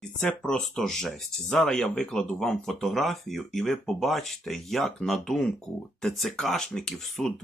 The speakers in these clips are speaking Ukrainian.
І це просто жесть. Зараз я викладу вам фотографію, і ви побачите, як на думку ТЦКшників, суд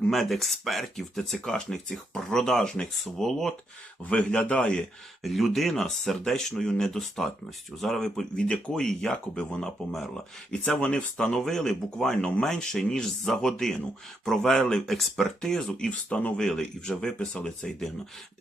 медекспертів, ТЦКшних цих продажних сволот виглядає людина з сердечною недостатністю, зараз ви від якої якоби вона померла. І це вони встановили буквально менше ніж за годину. Провели експертизу і встановили, і вже виписали цей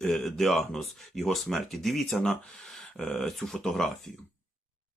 е, діагноз його смерті. Дивіться на е, цю фотографію.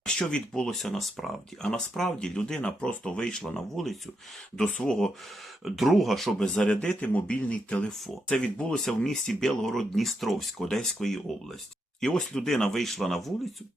Що відбулося насправді? А насправді людина просто вийшла на вулицю до свого друга, щоб зарядити мобільний телефон. Це відбулося в місті Білгород-Дністровськ Одеської області. І ось людина вийшла на вулицю,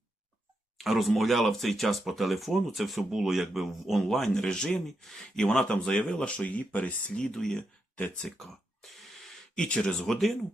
розмовляла в цей час по телефону. Це все було якби в онлайн режимі, і вона там заявила, що її переслідує ТЦК. І через годину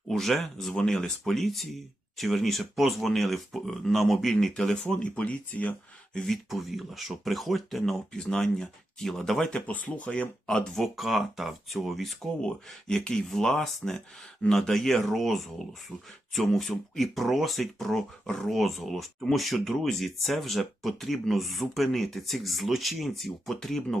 уже дзвонили з поліції, чи верніше позвонили на мобільний телефон, і поліція відповіла, що приходьте на опізнання тіла. Давайте послухаємо адвоката цього військового, який власне надає розголосу цьому всьому і просить про розголос. Тому що, друзі, це вже потрібно зупинити цих злочинців, потрібно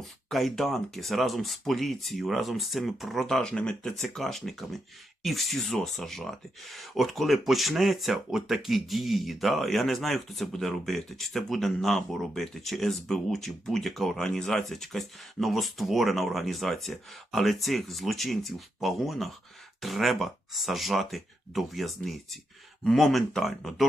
в кайданки разом з поліцією, разом з цими продажними ТЦКшниками і в СІЗО сажати. От коли почнеться от такі дії, да, я не знаю, хто це буде робити, чи це буде НАБУ робити, чи СБУ, чи будь-яка організація, чи якась новостворена організація. Але цих злочинців в погонах треба сажати до в'язниці. Моментально, до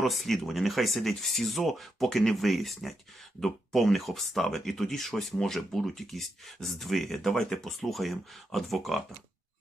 розслідування. Нехай сидить в СІЗО, поки не вияснять до повних обставин. І тоді щось може будуть якісь здвиги. Давайте послухаємо адвоката.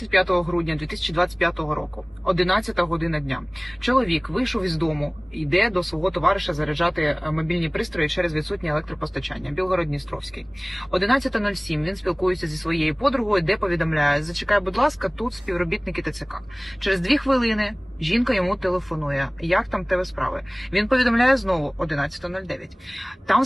5 грудня 2025 року, 11 година дня. Чоловік вийшов із дому, йде до свого товариша заряджати е, мобільні пристрої через відсутнє електропостачання. Білгород-Дністровський. 11.07 він спілкується зі своєю подругою, де повідомляє: Зачекай, будь ласка, тут співробітники ТЦК. Через дві хвилини жінка йому телефонує. Як там тебе справи? Він повідомляє знову 11.09. Там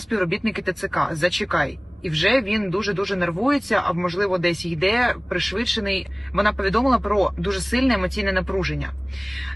співробітники ТЦК. Зачекай. І вже він дуже дуже нервується, а можливо, десь йде пришвидшений. Вона повідомила про дуже сильне емоційне напруження.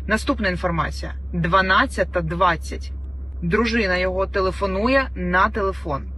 Наступна інформація: 12.20. Дружина його телефонує на телефон.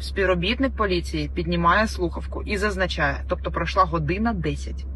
Співробітник поліції піднімає слухавку і зазначає, тобто пройшла година 10.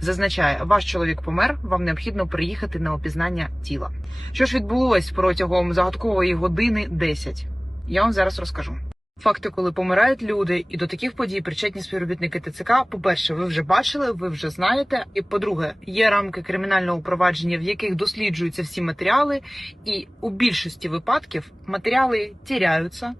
Зазначає, ваш чоловік помер, вам необхідно приїхати на опізнання тіла. Що ж відбулось протягом загадкової години 10? Я вам зараз розкажу. Факти, коли помирають люди, і до таких подій причетні співробітники ТЦК. По-перше, ви вже бачили, ви вже знаєте. І по-друге, є рамки кримінального провадження, в яких досліджуються всі матеріали, і у більшості випадків матеріали тіряються,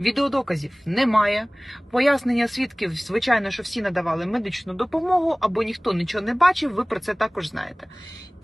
відеодоказів немає. Пояснення свідків, звичайно, що всі надавали медичну допомогу, або ніхто нічого не бачив. Ви про це також знаєте.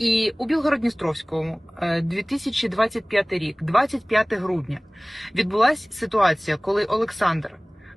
І у Білгород-Дністровському е, 2025 рік, 25 грудня, відбулася ситуація, коли Олександр,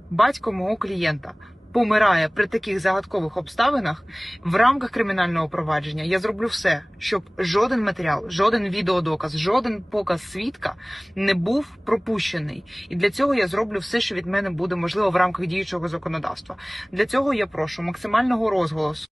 батько мого клієнта, помирає при таких загадкових обставинах в рамках кримінального провадження. Я зроблю все, щоб жоден матеріал, жоден відеодоказ, жоден показ свідка не був пропущений. І для цього я зроблю все, що від мене буде можливо в рамках діючого законодавства. Для цього я прошу максимального розголосу.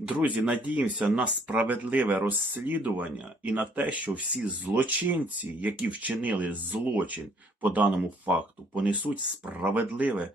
Друзі, надіємося на справедливе розслідування і на те, що всі злочинці, які вчинили злочин по даному факту, понесуть справедливе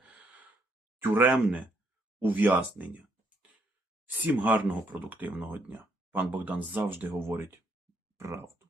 тюремне ув'язнення. Всім гарного продуктивного дня. Пан Богдан завжди говорить правду.